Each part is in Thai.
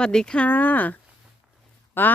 วัสดีค่ะป้า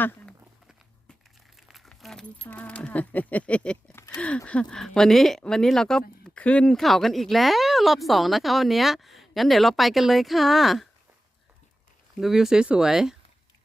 สวัสดีค่ะ วันนี้วันนี้เราก็ขึ้นเขากันอีกแล้วรอบสองนะคะ วันเนี้ยงั้นเดี๋ยวเราไปกันเลยค่ะ ดูวิวสวย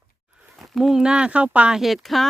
ๆ มุ่งหน้าเข้าป่าเห็ดค่ะ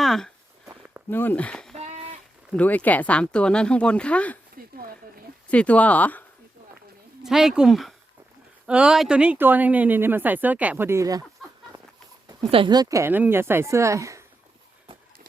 นู่น ดูไอ้แกะสามตัวนั่นข้างบนค่ะสี่ตัวตัวนี้สี่ตัวเหรอสี่ตัวตัวนี้ใช่กลุ่ม เออไอตัวนี้อีกตัวหนึงนี่นี่นี่มันใส่เสื้อแกะพอดีเลยมัน ใส่เสื้อแกะนะมึงอย่าใส่เสื้อ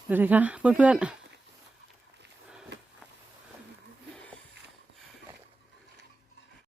ดูสิคะเพื่อนเพื่อนๆ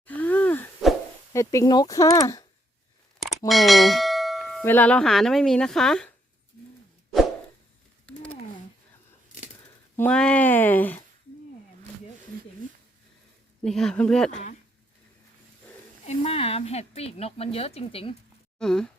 ค่ะเห็ดปีกนกค่ะแหม่เวลาเราหานะไม่มีนะคะแม่แม่มันเยอะจริงนี่ค่ะเพื่อนเพื่อนๆไอ้หมาเห็ดปีกนกมันเยอะจริง ๆ อืมๆโ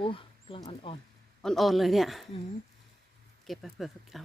อ้กำลังอ่อนอ่อนๆเลยเนี่ยๆอืมเก็บไปเผื่อเขาจะเอา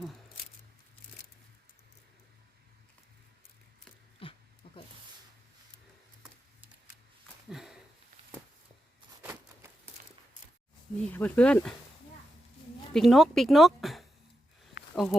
โอเคนี่ค่ะเพื่อนๆปีกนกปีกนก โอ้โห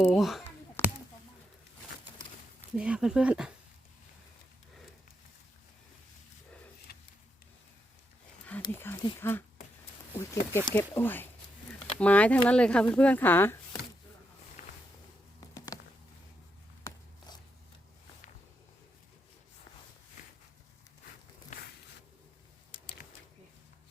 นี่ค่ะเพื่อนๆค่ะนี่ค่ะนี่ค่ะอุ้ยเก็บเก็บเก็บโอ้ยไม้ทั้งนั้นเลยค่ะเพื่อนๆค่ะ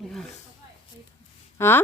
นี่ค่ะฮะ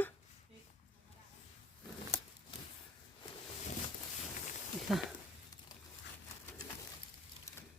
นี่ค่ะ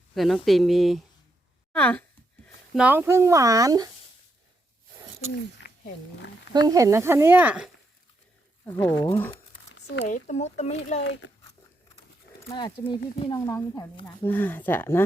เผื่อน้องตีมีอะน้องพึ่งหวาน พิ่งเห็น เพิ่งเห็นนะคะเนี่ยโอ้โห สวยตะมุตะมิเลย มันอาจจะมีพี่ๆน้องๆอยู่แถวนี้นะ น่าจะนะ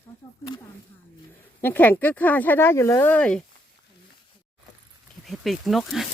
เขาชอบขึ้นตามพันธุ์ยังแข็งกึกค่ะใช้ได้อยู่เลยเก็บเห็ดปีกนกค่ะ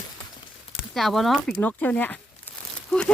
จะเอาบเนาะปีกนกเที่ยวเนี้ยโอ้ย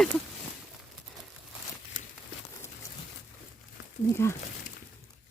นี่ค่ะ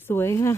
สวยค่ะ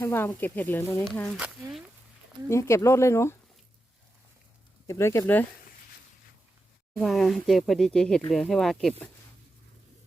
ให้วางมาเก็บเห็ดเหลืองตรงนี้ค่ะ นี่เก็บรถเลยหนูเก็บเลยเก็บเลยว่าเจอพอดีเจอเห็ดเหลืองให้วาเก็บ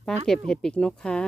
ป้าเก็บเห็ดปีกนกค่ะ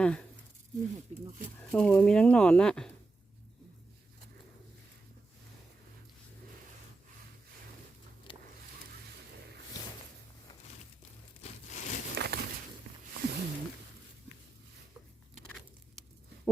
มีเห็ดปีกนกด้วยโอ้โหมีทั้งหนอนน่ะ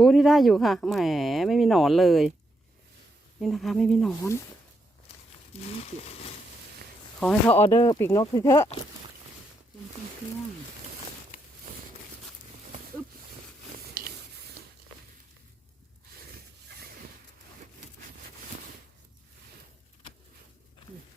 อู้ที่ได้อยู่ค่ะแหมไม่มีหนอนเลย นี่นะคะ ไม่มีหนอน ขอให้เขาออเดอร์ปีกนกเถอะ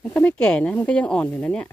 มันก็ไม่แก่นะ มันก็ยังอ่อนอยู่นะเนี่ย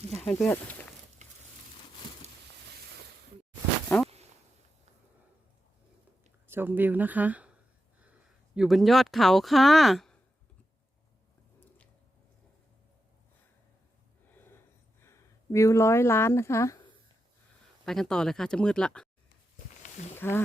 นี่ค่ะเพื่อนๆเอาช มวิวนะคะ อยู่บนยอดเขาค่ะ วิวร้อยล้านนะคะ ไปกันต่อเลยค่ะ จะมืดละนี่ค่ะ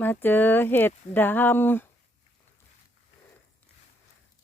มาเจอเห็ดดำ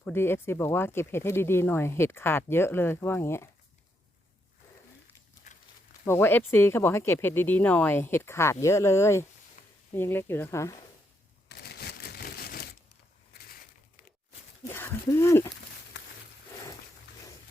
พอดีเอฟซีบอกว่าเก็บเห็ดให้ดีๆหน่อย เห็ดขาดเยอะเลยเขาว่าอย่างเงี้ยบอกว่าเอฟซีเขาบอกให้เก็บเห็ดดีๆหน่อย เห็ดขาดเยอะเลย ยังเล็กอยู่นะคะค่ะเพื่อน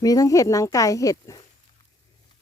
มีทั้งเห็ดหนังไก่เห็ด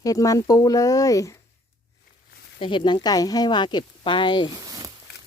เห็ดมันปูเลย แต่เห็ดหนังไก่ให้วาเก็บไป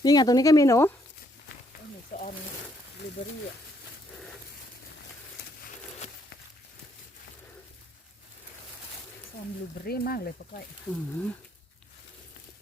นี่ไงตรงนี้ก็มีหนูหนูจะออมบลูเบอรี่อะชอมบลูเบอรี่มากเลยป้าก้อยอืม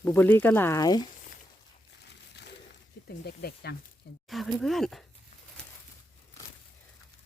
บลูเบอร์รี่ก็หลายคิด ถึงเด็กๆจังเห็นค่ะเพื่อนๆ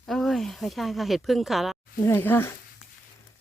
เอ้ยไม่ใช่ค่ะเห็ดพึ่งค่ะละเหนื่อยค่ะ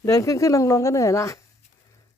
เดินขึ้นขึ้นลงลงก็เหนื่อยละ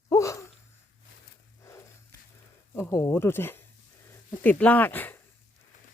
โอ้โอ้โหดูสิมันติดราก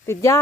ติดหญ้า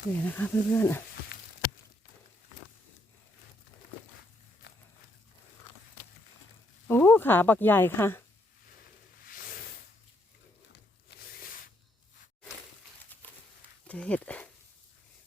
เหนื่อยนะคะเพื่อนๆโอ้ขาบักใหญ่ค่ะ เห็ด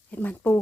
เห็ดมันปู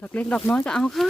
ดอกเล็กดอกน้อยก็เอาค่ะ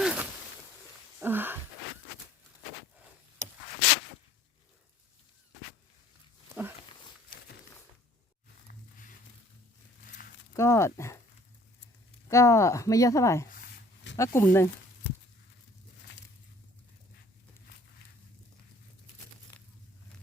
ก็ ก็ไม่เยอะเท่าไหร่ก็กลุ่มหนึ่ง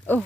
โอ้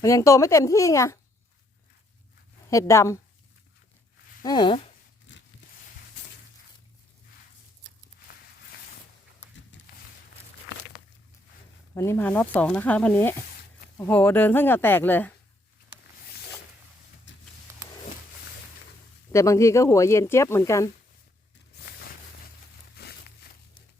มันยังโตไม่เต็มที่ไง เห็ดดำเออวันนี้มารอบสองนะคะ วันนี้ โอ้โห เดินเพิ่งจะแตกเลย แต่บางทีก็หัวเย็นเจี๊ยบเหมือนกัน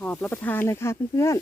ห อบรับประทานเลยค่ะเพื่อน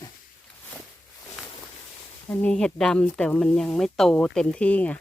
ๆ มันมีเห็ดดำแต่มันยังไม่โตเต็มที่ไง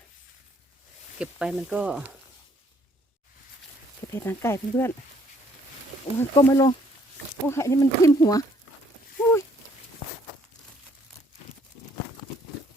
เก็บไปมันก็เก็บเห็ดนางไก่เพื่อนๆ โอ้ยก็ไม่ลง โอ้ยนนี้มันทิ่มหัวโอ้ย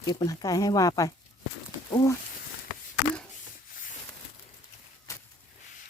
เก็บนางไก่ให้วาไป โอ้ย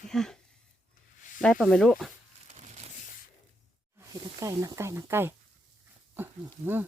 นี่ค่ะได้ปะไม่รู้ นางไก่นางไก่นางไก่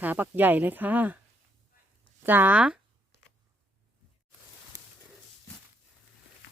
ขาปักใหญ่เลยค่ะจ๋า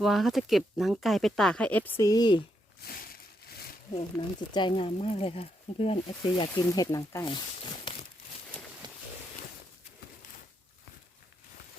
ว้าเขาจะเก็บนางไก่ไปตากให้เอฟซีโอ้น้ำจิตใจงามมากเลยค่ะ เพื่อนเอฟซีอยากกินเห็ดนางไก่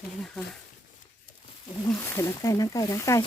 นี่นะคะโอ้เห็ดนางไก่นางไก่นางไก่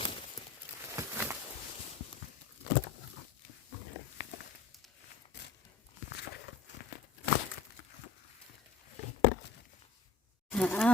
อ่า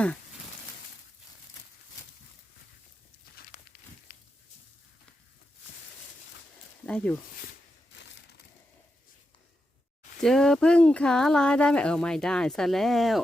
ได้ อยู่ เจอพึ่งขาลายได้ไหมเออไม่ได้ซะแล้ว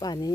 ป่านนี้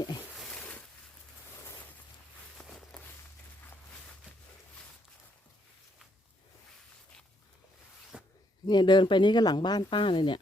เนี่ยเดินไปนี่ก็หลังบ้านป้าเลยเนี่ย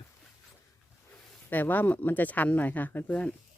แต่ว่ามันจะชันหน่อยค่ะเพื่อนๆ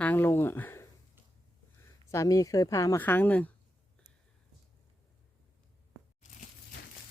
ทางลงอะ สามีเคยพามาครั้งหนึ่ง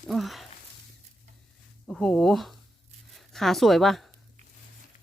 โอ้ยโอ้โห ขาสวยปะ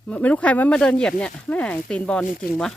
ไม่ไม่รู้ใครมันมาเดินเหยียบเนี่ย แม่งตีนบอลจริงๆวะ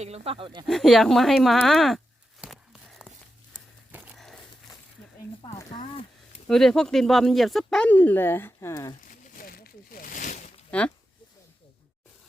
จริงหรือเปล่าเนี่ยอยากมาให้มาเก็บเองหรือเปล่าคะดูดิพวกตีนบอลมันเหยียบสะแป้นเลยอ่าฮะ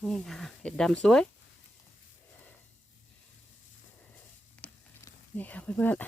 นี่ค่ะเห็ดดำสวย นี่ค่ะเพื่อนๆ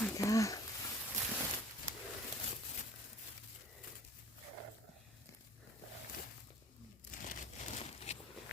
นี่ค่ะ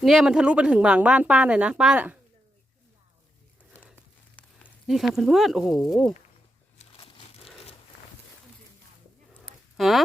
เนี่ยมันทะลุไปถึงหลังบ้านป้าเลยนะป้าอะนี่ค่ะเพื่อนๆโอ้โห ฮะ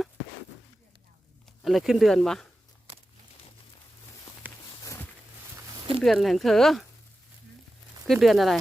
อะไรขึ้นเดือนวะ ขึ้นเดือนอะไรของเธอ ขึ้นเดือนอะไร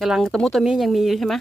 กำลังตะมุตะมิยังมีอยู่ใช่ไหม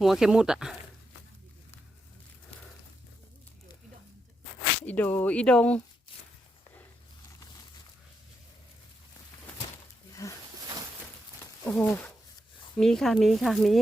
หัวเข็มมุดอะอีโด อีดงโอ้ มีค่ะ มีค่ะ มี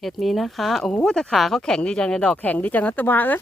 เห็ดมีนะคะ โอ้แต่ขาเขาแข็งดีจังเลยดอกแข็งดีจังนะตะวันเลย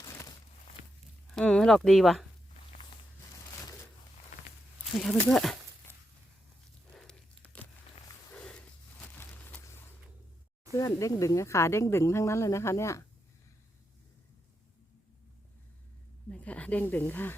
อืมดอกดีว่ะนี่ค่ะเพื่อนเพื่อนเด้งดึงขาเด้งดึงทั้งนั้นเลยนะคะ เนี่ยนะคะเด้งดึงค่ะ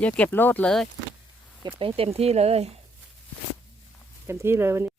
เยอะเก็บโลดเลย ก็บไปเต็มที่เลย เต็มที่เลยวันนี้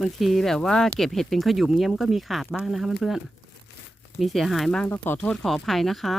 บางทีแบบว่าเก็บเห็ดเป็นขยุมเงี้ยมันก็มีขาดบ้างนะคะเพื่อนๆมีเสียหายบ้างต้องขอโทษขออภัยนะคะ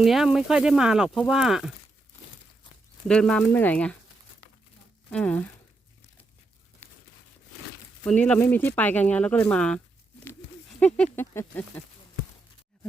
รงเนี้ยไม่ค่อยได้มาหรอกเพราะว่า เดินมามันเหนื่อยไงอ่าวันนี้เราไม่มีที่ไปกันไงเราก็เลยมา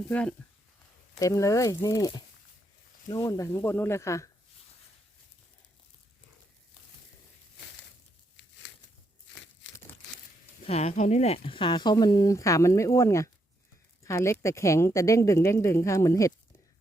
เพื่อนๆ เต็มเลยนี่นู่นไปข้างบนนู่นเลยค่ะ ขาเขานี่แหละ ขาเขามันขามันไม่อ้วนไงขาเล็กแต่แข็งแต่เด้งดึงเด้งดึงค่ะเหมือนเห็ด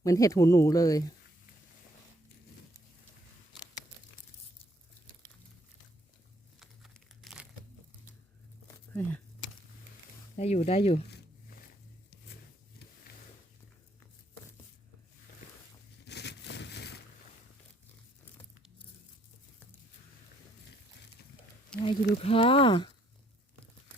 เหมือนเห็ดหูหนูเลย ได้อยู่ได้อยู่ได้อยู่ค่ะ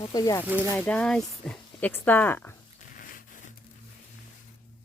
เขาก็อยากมีรายได้เอ็กซ์ตร้า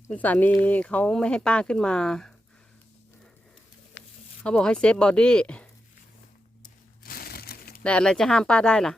คุณสามีเขาไม่ให้ป้าขึ้นมา เขาบอกให้เซฟบอดี้แต่อะไรจะห้ามป้าได้ล่ะ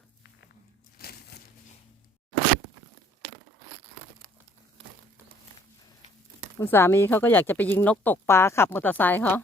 คุณสามีเขาก็อยากจะไปยิงนกตกปลาขับมอเตอร์ไซค์เขา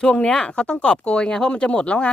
ช่วงเนี้ยเขาต้องกอบโกยไง เพราะมันจะหมดแล้วไง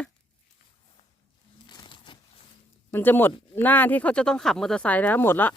มันจะหมดหน้าที่เขาจะต้องขับมอเตอร์ไซค์แล้วหมดละ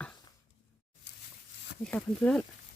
นี่ค่ะเพื่อนๆ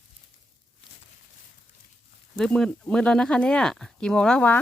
เริ่มมืดมืดแล้วนะคะเนี่ยกี่โมงแล้ววะ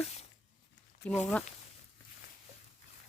กี่โมงแล้ว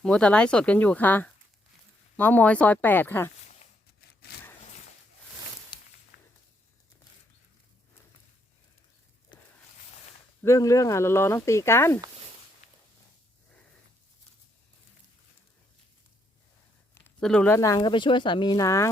มัวแต่ไลฟ์สดกันอยู่ค่ะมามอยซอยแปดค่ะ เรื่องเรื่องอะเรารอน้องตีกัน สรุปแล้วนางก็ไปช่วยสามีนาง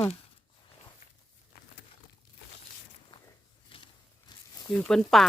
อยู่บนป่า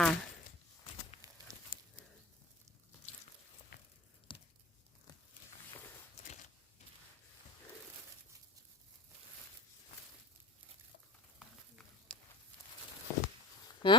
ฮะ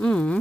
อืม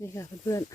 นี่ค่ะเพื่อนๆ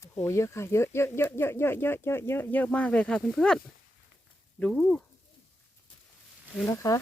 โอ้โห เยอะค่ะ เยอะเยอะเยอะเยอะเยอะเยอะเยอะเยอะเยอะมากเลยค่ะเพื่อนๆ ดู ดูนะคะ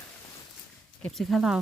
เก็บสิคะเรา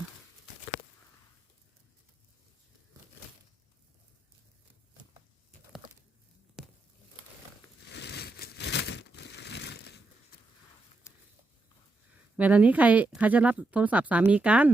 เวลานี้ใครใครจะรับโทรศัพท์สามีกัน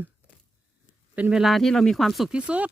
เป็นเวลาที่เรามีความสุขที่สุด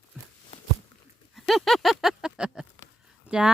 จ้า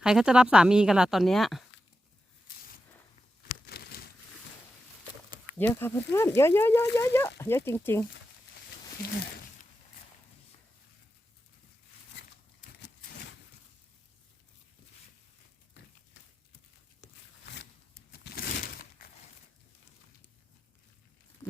ใครเขาจะรับสามีกันล่ะตอนเนี้ย เยอะค่ะเพื่อนๆเยอะเยอะเยอะเยอะเยอะเยอะจริง ๆ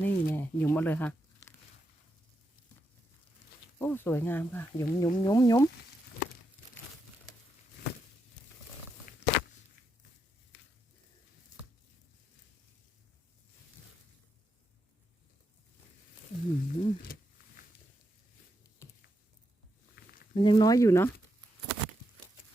นี่แน่หยุมหมดเลยค่ะโอ้ สวยงามค่ะหยุ่มหยุ่มหยุ่มหยุ่มมันยังน้อยอยู่เนาะ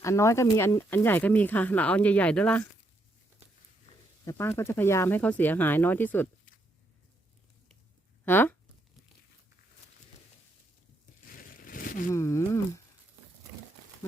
อันน้อยก็มีอันอันใหญ่ก็มีค่ะ เราเอาใหญ่ๆด้วยล่ะ แต่ป้าก็จะพยายามให้เขาเสียหายน้อยที่สุด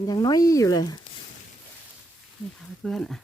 มันยังน้อยอยู่เลยนี่ค่ะเพื่อนอะ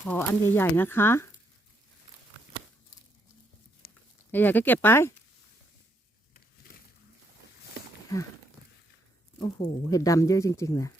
ขออันใหญ่ๆนะคะ ใหญ่ๆก็เก็บไปค่ะโอ้โห เห็ดดำเยอะจริงๆเลย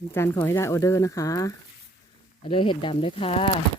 อาจารย์ขอให้ได้ออเดอร์นะคะ ออเดอร์เห็ดดำด้วยค่ะ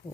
โอ้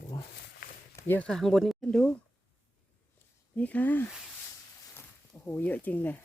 เยอะค่ะข้างบนนี่กันดู นี่ค่ะ โอ้โห เยอะจริงเลย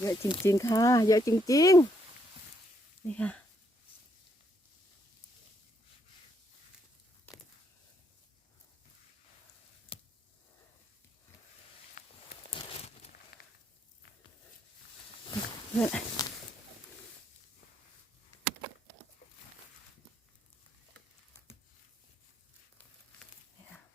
เยอะจริง ๆ ค่ะ เยอะจริง ๆ นี่ค่ะ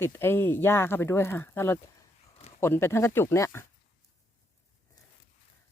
ติดไอ้หญ้าเข้าไปด้วยค่ะ ถ้าเราขนไปทั้งกระจุกเนี่ย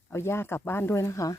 เอาหญ้ากลับบ้านด้วยนะคะ